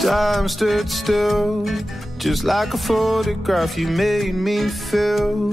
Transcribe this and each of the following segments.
Time stood still, just like a photograph. You made me feel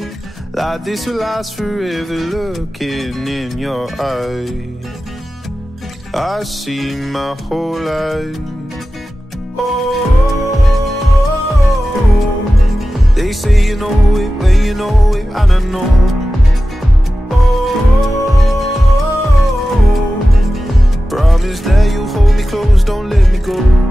like this will last forever. Looking in your eyes, I see my whole life. Oh, they say you know it, when you know it, and I know.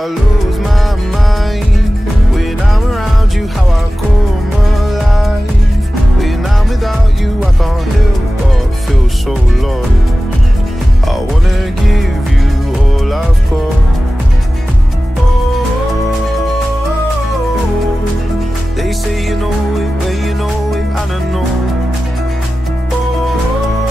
I lose my